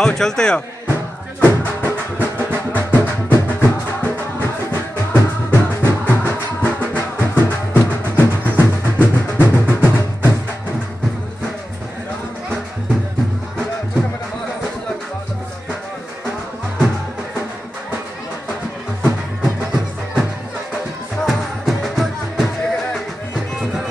आओ चलते आओ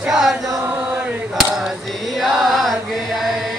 शादोर गाज़ी आ गया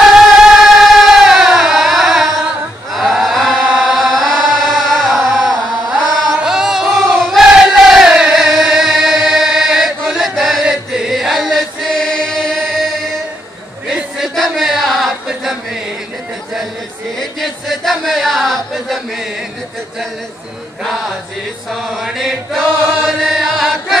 महिनत जल सी गाजी सोणी टोल आखा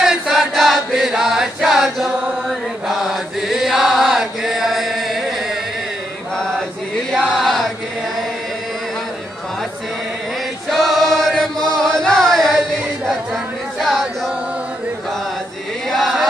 बि गे बाजी पासे शोर मोला हली त चादो बाजी आ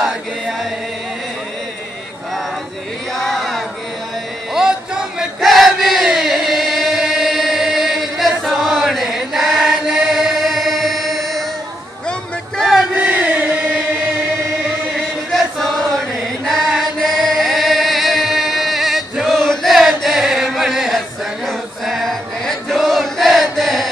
गजीम की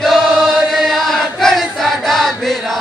ڊور سڏا به را